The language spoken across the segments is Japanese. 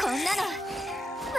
こんなの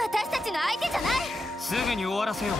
私たちの相手じゃない。すぐに終わらせよう。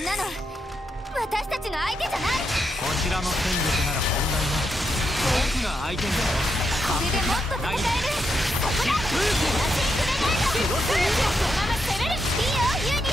んなの私たちの相手じゃない。こちらの戦力なら問題ない僕が相手にこれでもっと戦える。そこだエナジークレナイダーそのまま攻めるいいよユーニ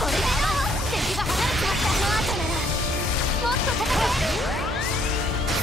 これでどう敵が離れちゃった。の後ならもっと戦える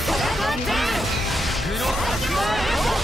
ドラゴンテールフロードラゴ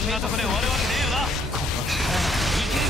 んなとこで終わるわけねえよなこの力いける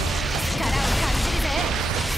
力を感じるぜ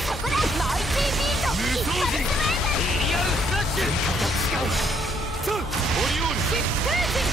そこだマイティビート無双人エリアルスラッシュ使うオリオール疾風陣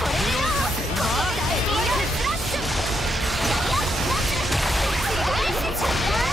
これでよここだエリアルスラッシュダイヤスラッシュ違いしちゃった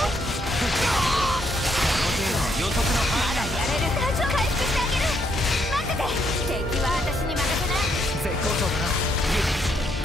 予測の範囲まだやれる回復してあげる待って。て敵は私に任せな絶好調だな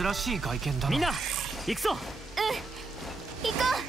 珍しい外見だな。みんな行くぞ。うん。行こう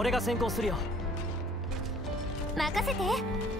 俺が先行するよ。任せて。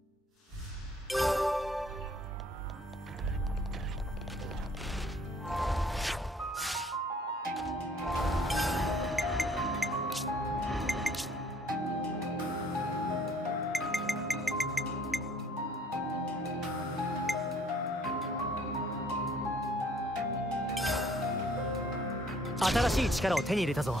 新しい力を手に入れたぞ。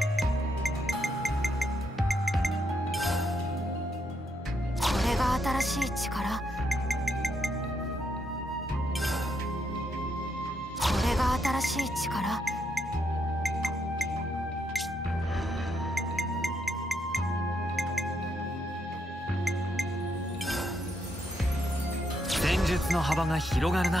広がるな。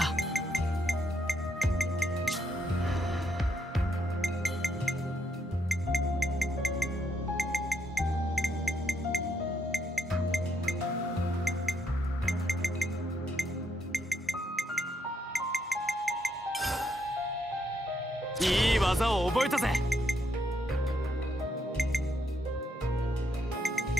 いい技を覚えたぜ。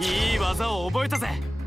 いい技を覚えたぜ。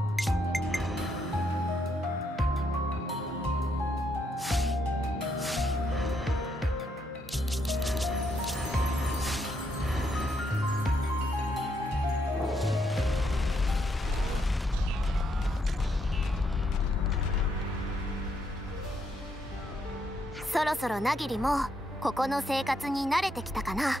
そろそろなぎりもここの生活に慣れてきたかな。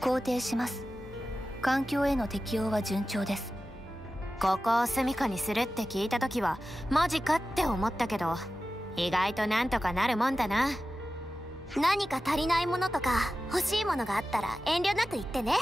肯定します。環境への適応は順調です。ここを住処にするって聞いた時はマジかって思ったけど意外となんとかなるもんだな。何か足りないものとか欲しいものがあったら遠慮なく言ってね。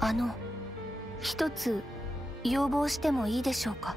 あの一つ要望してもいいでしょうか？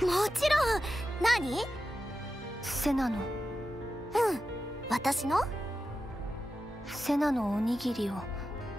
もちろん。何？セナの。うん。私の？セナのおにぎりを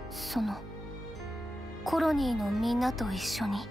そのコロニーのみんなと一緒に。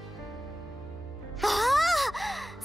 ああ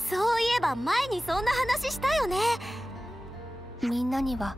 そういえば前にそんな話したよね。みんなには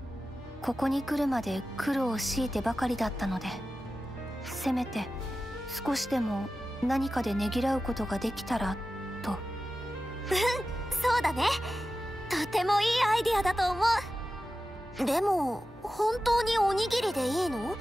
ここに来るまで苦労を強いてばかりだったので。せめて少しでも何かでねぎらうことができたらと。そうだねとてもいいアイデアだと思う。でも本当におにぎりでいいの？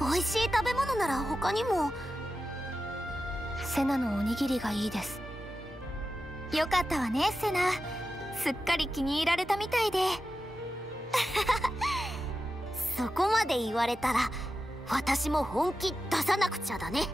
美味しい食べ物なら他にも。セナのおにぎりがいいです。よかったわねセナ。すっかり気に入られたみたいで。そこまで言われたら私も本気出さなくちゃだね。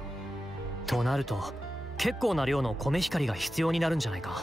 となると結構な量の米光が必要になるんじゃないか？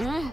うん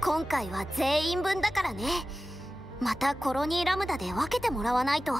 今回は全員分だからね。またコロニーラムダで分けてもらわないと。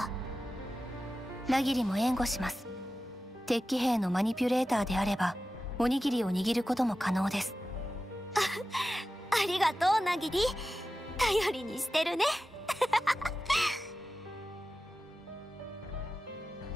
ラギリも援護します。敵機兵のマニピュレーターであればおにぎりを握ることも可能です。ありがとうナギリ頼りにしてるね。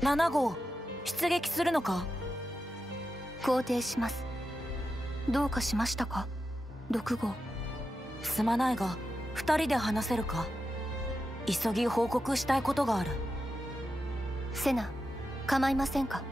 7号出撃するのか？肯定します。どうかしましたか？6号すまないが2人で話せるか？急ぎ報告したいことがある。セナ構いませんか？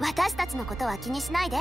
私たちのことは気にしないで。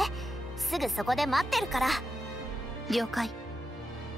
すぐそこで待ってるから。了解。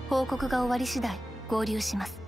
報告が終わり次第合流します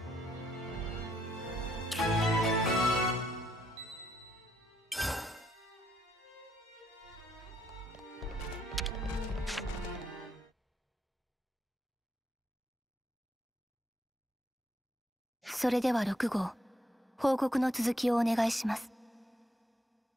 それでは6号報告の続きをお願いします。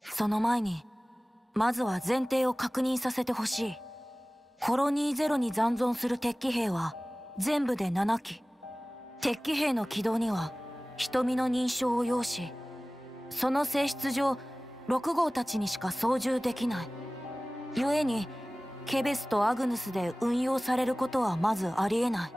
その前にまずは前提を確認させてほしい。コロニーゼロに残存する敵機兵は全部で7機。敵機兵の軌道には瞳の認証を要しその性質上6号たちにしか操縦できない。故にケベスとアグヌスで運用されることはまずありえない。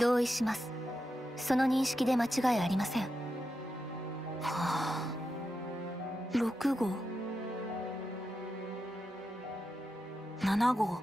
同意しますその認識で間違いありません。はあ。6号。7号。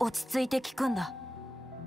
落ち着いて聞くんだ。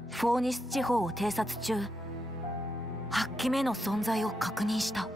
フォーニス地方を偵察中。8機目の存在を確認した。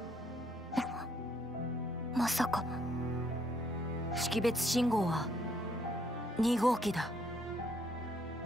まさか。識別信号は2号機だ。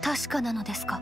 確かなのですか。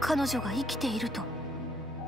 彼女が生きていると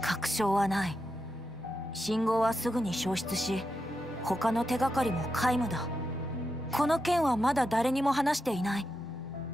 確証はない。信号はすぐに消失し他の手がかりも皆無だ。この件はまだ誰にも話していない。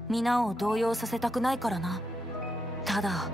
皆を動揺させたくないからな。ただ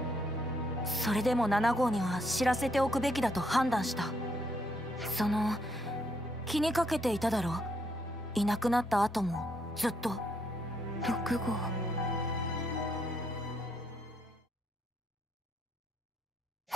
それでも7号には知らせておくべきだと判断した。その気にかけていただろいなくなった後もずっと。6号。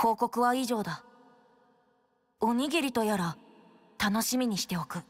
報告は以上だ。おにぎりとやら楽しみにしておく。あ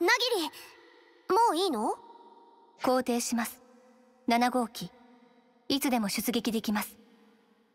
ナギリもういいの？肯定します。7号機いつでも出撃できます。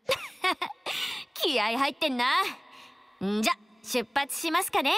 気合入ってんなんじゃ出発しますかね。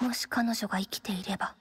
もし彼女が生きていれば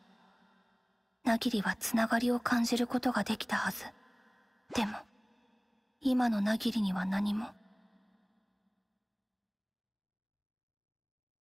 ナギリはつながりを感じることができたはず。でも今のナギリには何も。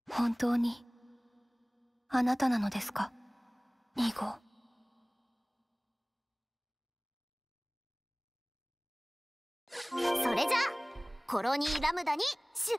本当にあなたなのですか？2号。それじゃあコロニーラムダに出そ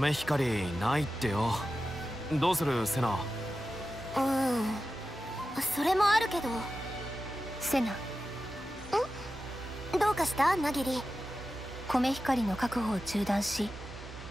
米光ないってよ。どうするセナ？うん。それもあるけど。セナ。どうかした？ナギリ。米光の確保を中断し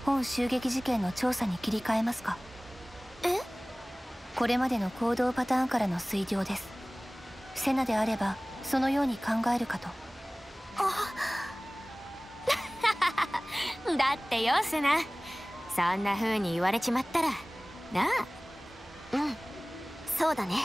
本襲撃事件の調査に切り替えますか？え？これまでの行動パターンからの推量です。セナであればそのように考えるかと。だってよスナそんな風に言われちまったら。なあ。うん。そうだね。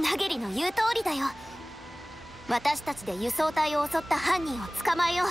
ナゲリの言う通りだよ。私たちで輸送隊を襲った犯人を捕まえよう。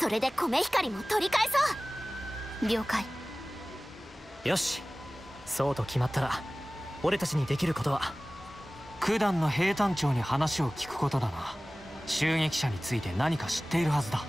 それで米光も取り返そう。了解。よし。そうと決まったら俺たちにできることは。九段の兵団長に話を聞くことだな。襲撃者について何か知っているはずだ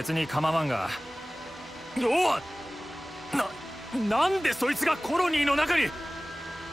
別に構わんが。おおななんでそいつがコロニーの中に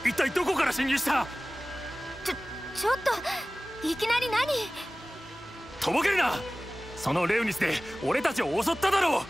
一体どこから侵入した？ちょちょっといきなり何？とぼけるな！そのレウニスで俺たちを襲っただろう！は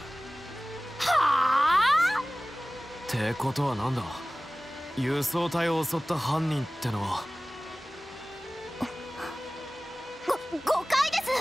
あ？ってことはなんだ？輸送隊を襲った犯人ってのは。ご誤解です！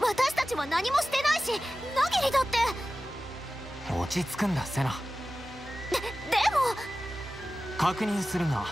私たちは何もしてないしだって。落ち着くんだセナ。ででも。確認するが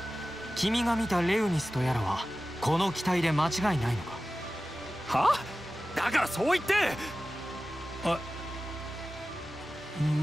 君が見たレウニスとやらはこの機体で間違いないのか？は？だからそう言って。あ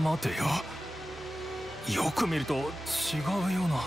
待てよ。よく見ると違うような。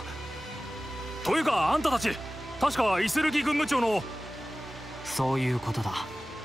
というかあんたたち確かイスルギ軍務長の。そういうことだ。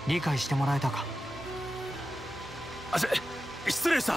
理解してもらえたか？あし失礼した。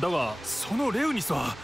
だがそのレウニスは。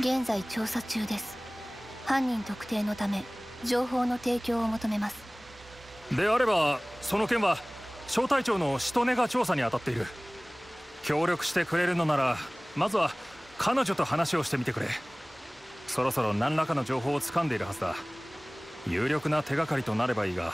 現在調査中です。犯人特定のため情報の提供を求めます。であればその件は小隊長のシトネが調査に当たっている。協力してくれるのならまずは彼女と話をしてみてくれ。そろそろ何らかの情報を掴んでいるはずだ。有力な手がかりとなればいいが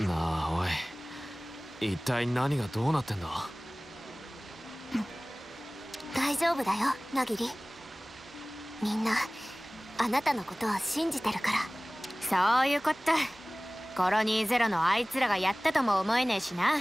なあおい。一体何がどうなってんだ？大丈夫だよナギリみんなあなたのことを信じてるから。そういうこと。コロニーゼロのあいつらがやったとも思えねえしな。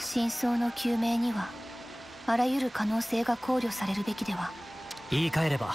真相の究明にはあらゆる可能性が考慮されるべきでは。言い換えれば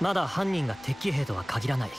まだ犯人が敵機兵とは限らない。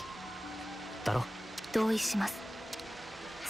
だろ？同意します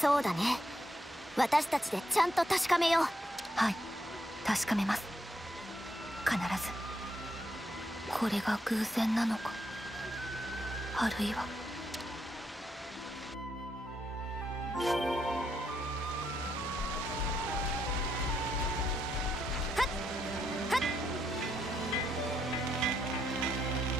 そうだね。私たちでちゃんと確かめよう。はい。確かめます。必ず。これが偶然なのか。あるいは。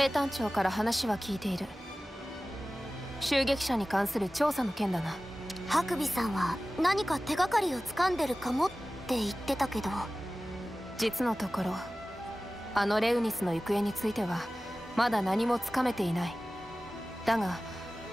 兵隊長から話は聞いている。襲撃者に関する調査の件だな。ハクビさんは何か手がかりを掴んでるかもって言ってたけど。実のところあのレウニスの行方についてはまだ何もつかめていない。だが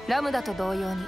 ラムダと同様に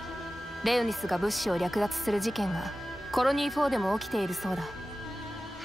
レウニスが物資を略奪する事件がコロニー4でも起きているそうだ。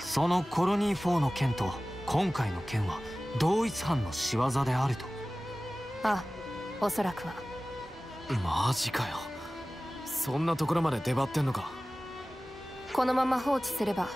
そのコロニー4の件と今回の件は同一犯の仕業であると。ああおそらくは。マジかよ。そんなところまで出張ってんのか。このまま放置すれば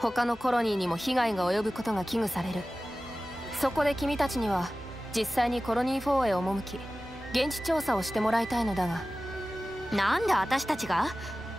他のコロニーにも被害が及ぶことが危惧される。そこで君たちには実際にコロニー4へ赴き現地調査をしてもらいたいのだが。なんで私たちが？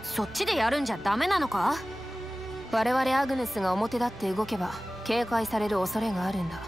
そっちでやるんじゃダメなのか？我々アグネスが表立って動けば警戒される恐れがあるんだ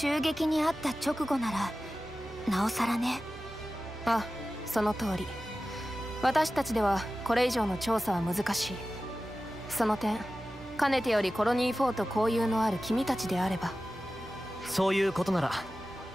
襲撃にあった直後ならなおさらね。あその通り。私たちではこれ以上の調査は難しい。その点かねてよりコロニー4と交友のある君たちであれば。そういうことなら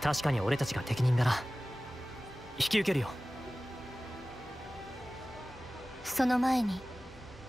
確かに俺たちが適任だな。引き受けるよ。その前に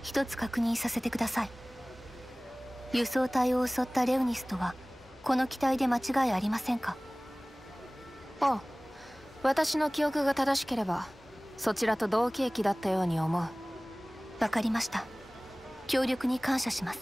一つ確認させてください。輸送隊を襲ったレウニスとはこの機体で間違いありませんか？ああ私の記憶が正しければそちらと同契機だったように思う。わかりました。協力に感謝します。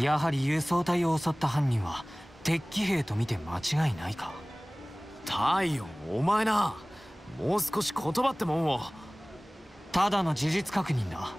やはり輸送隊を襲った犯人は敵機兵と見て間違いないか？太陽お前な。もう少し言葉ってもんを。ただの事実確認だ。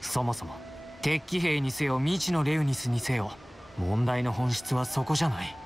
そもそも敵機兵にせよ未知のレウニスにせよ問題の本質はそこじゃない。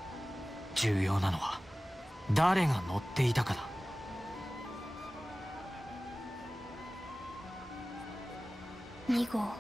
重要なのは誰が乗っていたかだ。2号。ん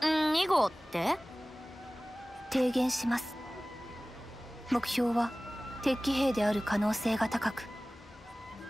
？2号って？提言します。目標は敵機兵である可能性が高く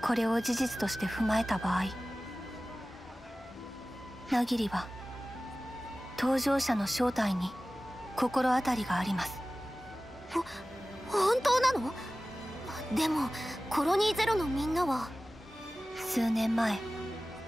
これを事実として踏まえた場合。ナギリは搭乗者の正体に心当たりがあります。本当なの？でもコロニーゼロのみんなは？数年前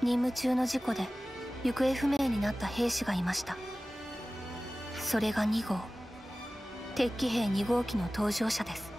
任務中の事故で行方不明になった兵士がいました。それが2号。敵機兵2号機の搭乗者です。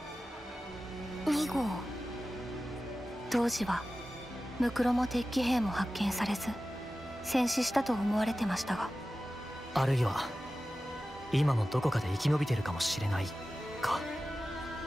2号？当時はムクロも敵機兵も発見されず戦死したと思われてましたがあるいは今もどこかで生き延びてるかもしれないか。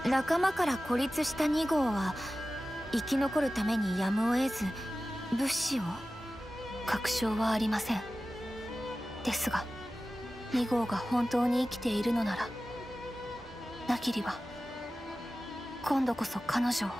仲間から孤立した2号は生き残るためにやむを得ず。物資を確証はありません。ですが2号が本当に生きているのならナキリは今度こそ彼女を。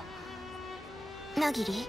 ナギリ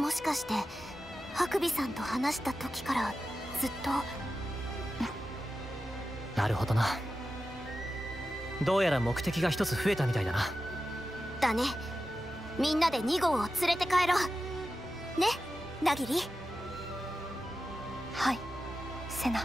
もしかしてハクビさんと話した時からずっとなるほどな。どうやら目的が一つ増えたみたいだな。だね。みんなで2号を連れて帰ろう。ねナギリはいセナ。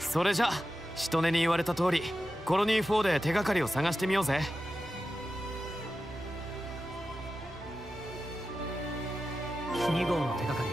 それじゃ人根に言われた通りコロニー4で手がかりを探してみようぜ。2号の手がかり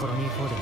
コロニー4で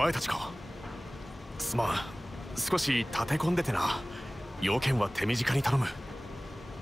前たちか。すまん。少し立て込んでてな。要件は手短に頼む。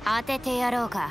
当ててやろうか。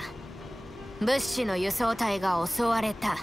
物資の輸送隊が襲われた。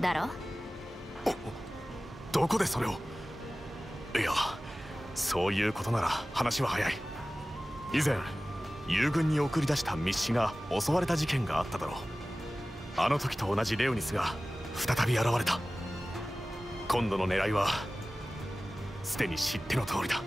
だろ？どこでそれを？いやそういうことなら話は早い。以前友軍に送り出した密使が襲われた事件があっただろう。あの時と同じレオニスが再び現れた。今度の狙いはすでに知っての通りだ。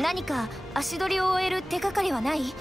何か足取りを追える手がかりはない？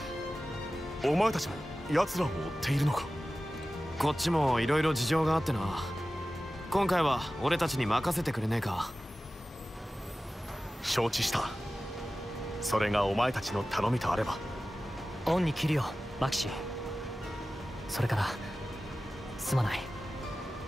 お前たちも奴らを追っているのか？こっちも色々事情があってな。今回は俺たちに任せてくれねえか？承知した。それがお前たちの頼みとあれば。恩に切るよマキシ。それからすまない。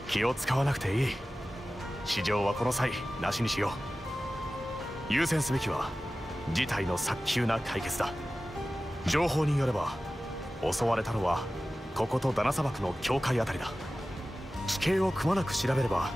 気を使わなくていい。市場はこの際なしにしよう優先すべきは事態の早急な解決だ。情報によれば襲われたのはこことダナ砂漠の境界あたりだ。地形をくまなく調べれば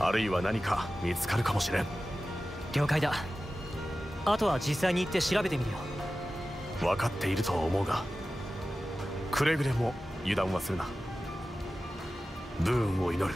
あるいは何か見つかるかもしれん。了解だ。あとは実際に行って調べてみるよ。分かっているとは思うがくれぐれも油断はするな。ブーンを祈る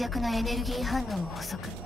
弱なエネルギー反応を補足。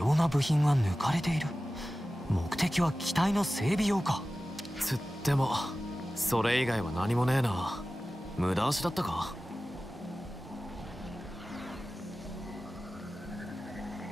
要な部品は抜かれている。目的は機体の整備用か。つってもそれ以外は何もねえな。無駄足だったか。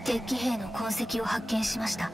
敵機兵の痕跡を発見しました。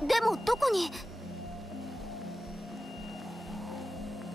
え？でもどこに？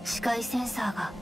視界センサーが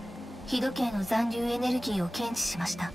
日時計の残留エネルギーを検知しました。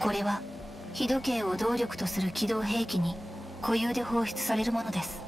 これは日時計を動力とする機動兵器に固有で放出されるものです。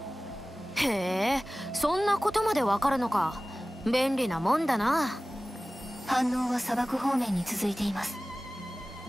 へえそんなことまでわかるのか。便利なもんだな。反応は砂漠方面に続いています。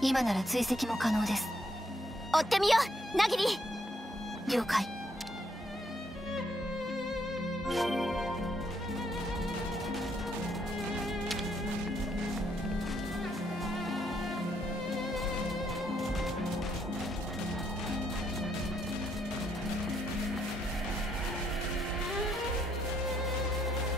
今なら追跡も可能です。追ってみようナギリ。了解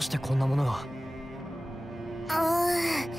うしてこんなものが？うーん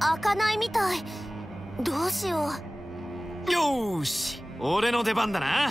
開かないみたい。どうしよう。よーし。俺の出番だな。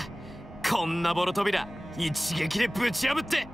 こんなボロ扉一撃でぶち破って。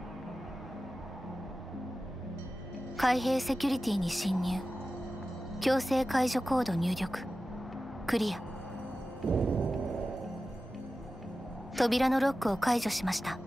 海兵セキュリティに侵入。強制解除コード入力。クリア。扉のロックを解除しました。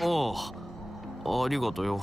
おうありがとよ。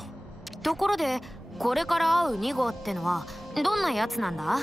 ところでこれから会う2号ってのはどんなやつなんだ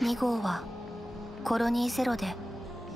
？2号はコロニーゼロで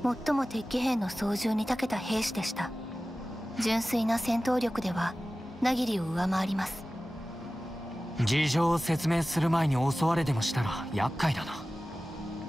最も敵機兵の操縦に長けた兵士でした。純粋な戦闘力ではナギリを上回ります。事情を説明する前に襲われでもしたら厄介だな。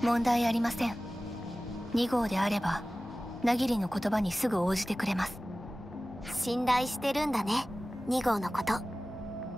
問題ありません。2号であればナギリの言葉にすぐ応じてくれます。信頼してるんだね2号のこと。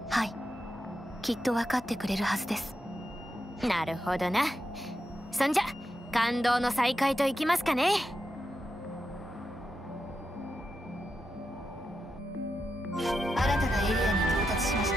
はい。きっと分かってくれるはずです。なるほどな。そんじゃ感動の再会といきますかね。新たなエリアに到達しました。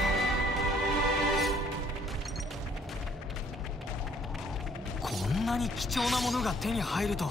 こんなに貴重なものが手に入ると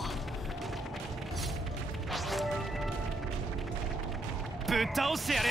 ぶっ倒してやる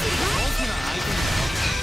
ドラゴンテール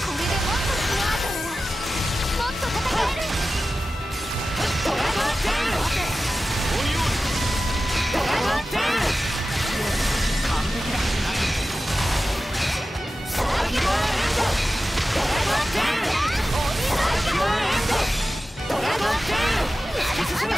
ドラ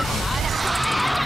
ゴン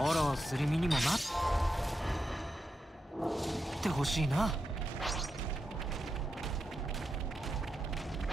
ォローする身にもなってほしいな。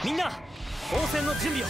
みんな応戦の準備を。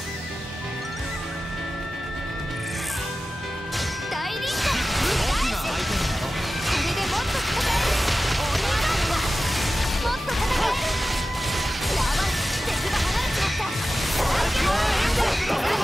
大リンゴこれでもっと戦える。オーナーはもっと戦えるやばい。敵が離れちまった。サーキュロ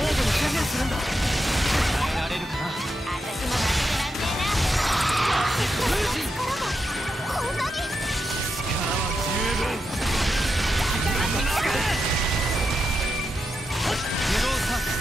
防るんだ。耐えられるかな？私も負けてらんねえな。力がこんなに。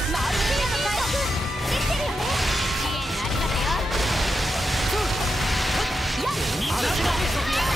マルチアの回復できてるよ。ね支援ありがと。よやっ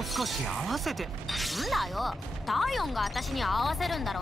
う少し合わせて。んだよ。タイオンが私に合わせるんだろ。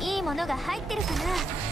いいものが入ってるかな。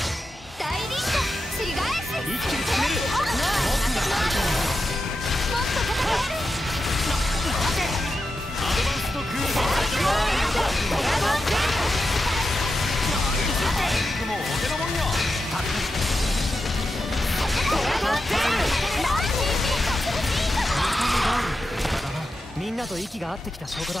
なと息が合ってきた証拠だ。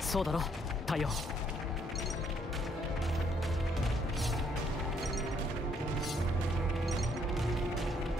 そうだろ。太陽。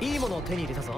いいものを手に入れたぞ。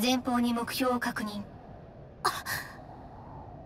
前方に目標を確認。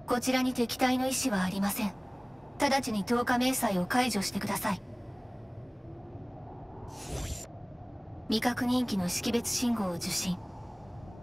こちらに敵対の意思はありません。直ちに10日明細を解除してください。未確認機の識別信号を受信。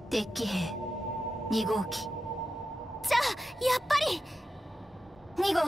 敵機兵2号機。じゃあやっぱり。2号。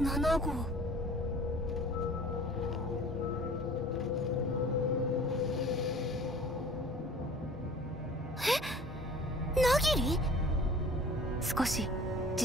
7号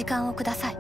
間をください。うん。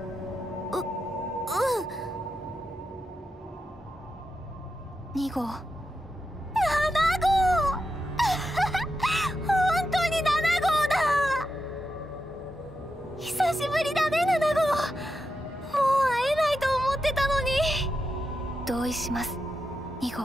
2号。7号。本当に7号だ。久しぶりだね7号。もう会えないと思ってたのに。同意します。2号。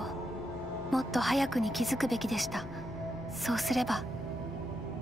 もっと早くに気づくべきでした。そうすれば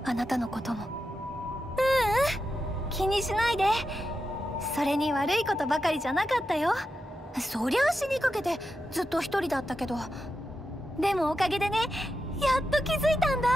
あなたのことも気にしないで。それに悪いことばかりじゃなかったよ。そりゃあ死にかけてずっと一人だったけど。でもおかげでねやっと気づいたんだ。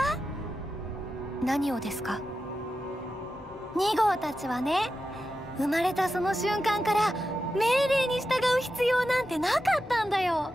何をですか？2号たちはね生まれたその瞬間から命令に従う必要なんてなかったんだよ。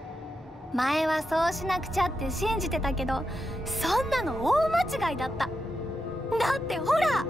前はそうしなくちゃって信じてたけどそんなの大間違いだった。だってほら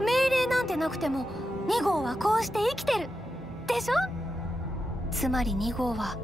命令なんてなくても2号はこうして生きてる。でしょ？つまり2号は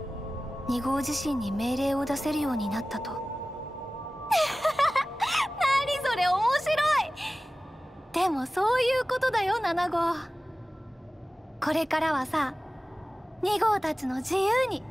2号自身に命令を出せるようになったと。何それ面白い。でもそういうことだよ7号。これからはさ2号たちの自由に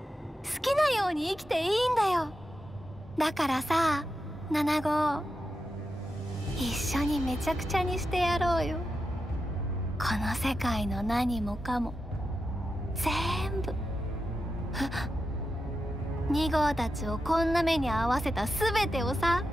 好きなように生きていいんだよ。だからさ7号。一緒にめちゃくちゃにしてやろうよ。この世界の何もかも。全部。2号たちをこんな目に合わせた全てをさ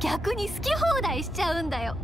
逆に好き放題しちゃうんだよ。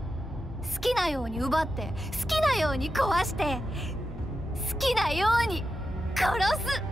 好きなように奪って好きなように壊して好きなように殺す。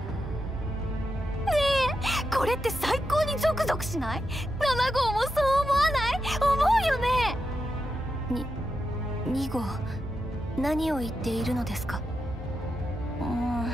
これって最高にゾクゾクしない ?7 号もそう思わない？思うよね？に2号何を言っているのですか？うーん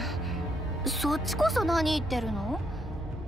そっちこそ何言ってるの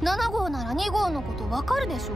？7号なら2号のことわかるでしょ？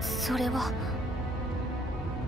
それは。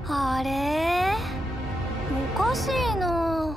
あれ？おかしいな。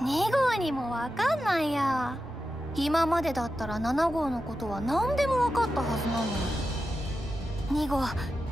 2号にもわかんないや今までだったら7号のことは何でも分かったはずなのに。2号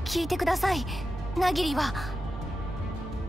聞いてください。ナギリは。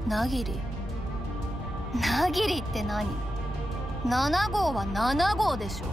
ナギリナギリって何？7号は7号でしょ。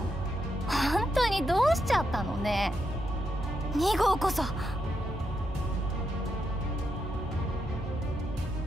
本当にどうしちゃったのね。2号こそ。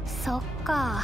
そっか。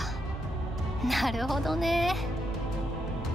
なるほどね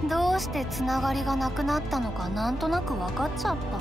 どうしてつながりがなくなったのかなんとなく分かっちゃった。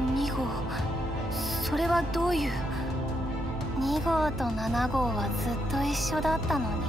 2号それはどういう？2号と7号はずっと一緒だったのに。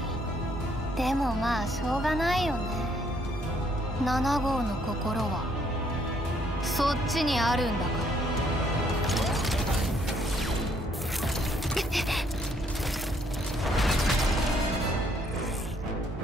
でもまあしょうがないよね。7号の心は？そっちにあるんだか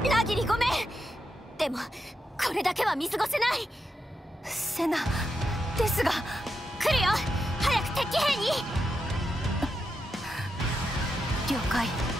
ら。ラギリごめんでもこれだけは見過ごせない。セナですが。来るよ。早く敵兵に。了解。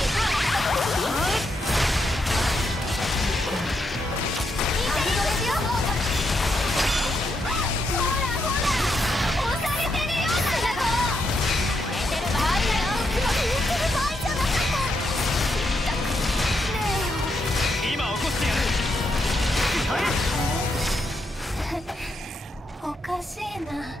しいな。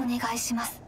お願いします。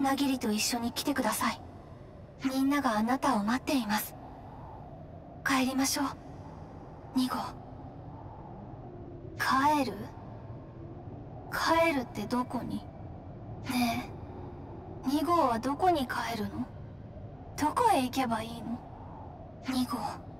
ナギリと一緒に来てください。みんながあなたを待っています。帰りましょう。2号。帰る？帰るってどこに？ねえ。2号はどこに帰るの？どこへ行けばいいの？2号。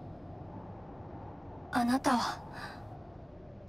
あなたは。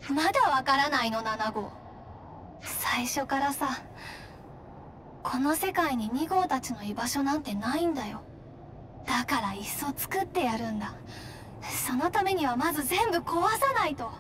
まだわからないの7号。最初からさこの世界に2号たちの居場所なんてないんだよ。だからいっそ作ってやるんだ。そのためにはまず全部壊さないと。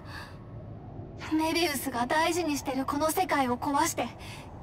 メビウスが大事にしてるこの世界を壊して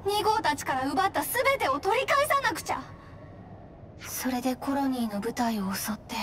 2号たちから奪った全てを取り返さなくちゃ。それでコロニーの部隊を襲って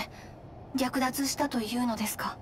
略奪したというのですか？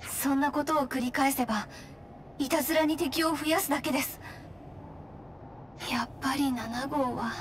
そんなことを繰り返せばいたずらに敵を増やすだけです。やっぱり7号は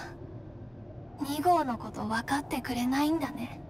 2号のこと分かってくれないんだね。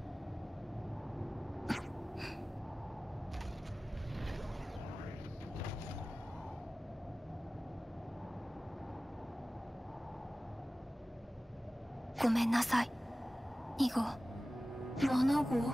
ごめんなさい。2号。7号。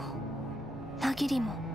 なぎりも。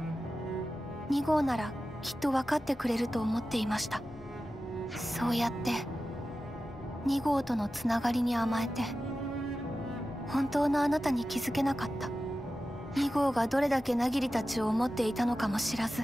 2号ならきっと分かってくれると思っていました。そうやって2号とのつながりに甘えて本当のあなたに気づけなかった。2号がどれだけなぎりたちを思っていたのかも知らず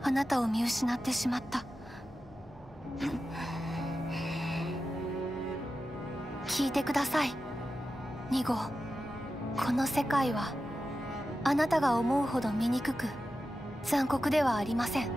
あなたを見失ってしまった。聞いてください。2号。この世界はあなたが思うほど醜く残酷ではありません。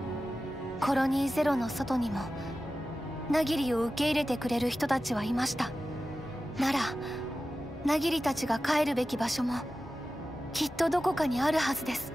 コロニーゼロの外にもナギリを受け入れてくれる人たちはいました。ならナギリたちが帰るべき場所もきっとどこかにあるはずです。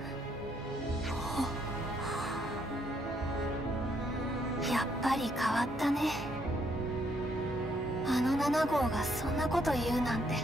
やっぱり変わったね。あの7号がそんなこと言うなんて。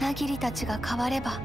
ナギリたちが変われば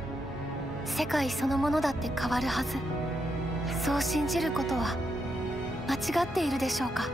世界そのものだって変わるはず。そう信じることは間違っているでしょうか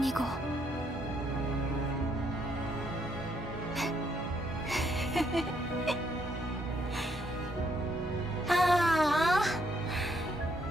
？2号。ああ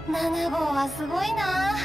7号はすごいな。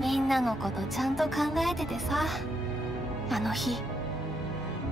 みんなのことちゃんと考えててさ。あの日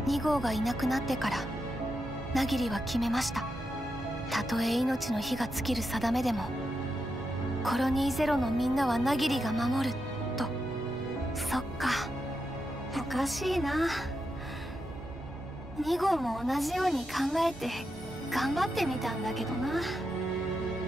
2号がいなくなってからナギリは決めました。たとえ命の火が尽きる定めでもコロニーゼロのみんなはナギリが守ると。そっか。おかしいな。2号も同じように考えて頑張ってみたんだけどな。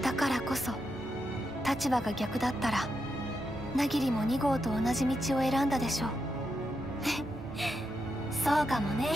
だからこそ立場が逆だったらナギリも2号と同じ道を選んだでしょう。そうかもね。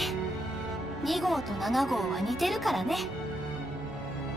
2号と7号は似てるからね。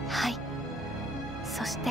はい。そして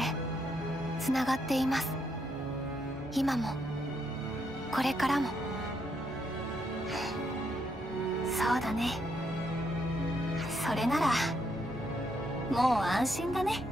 つながっています。今もこれからも。そうだね。それならもう安心だね。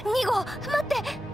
2号待って。